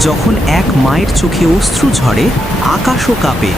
যখন এক মায়ের চোখে অশ্রু ঝরে, আকাশও কাঁপে।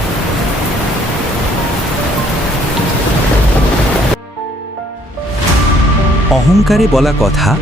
অহংকারে বলা কথা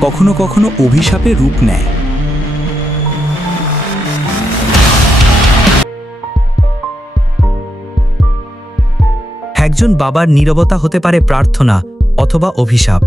কখনো কখনো অভিশাপে রূপ নেয়। একজন বাবার নীরবতা হতে পারে প্রার্থনা অথবা অভিশাপ।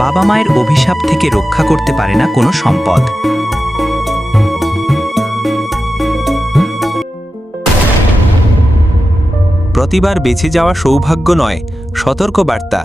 বাবা মায়ের অভিশাপ থেকে রক্ষা করতে পারে না কোনো সম্পদ। প্রতিবার বেঁচে যাওয়া সৌভাগ্য নয় সতর্ক বার্তা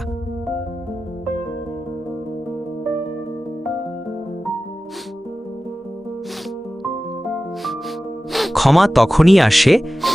ক্ষমা তখনই আসে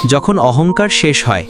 যখন অহংকার শেষ হয়।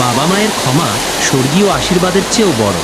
বাবা মায়ের ক্ষমা স্বর্গীয় আশীর্বাদের চেয়েও বড়।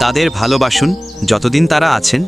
তাদের ভালোবাসুন যতদিন তারা আছেন।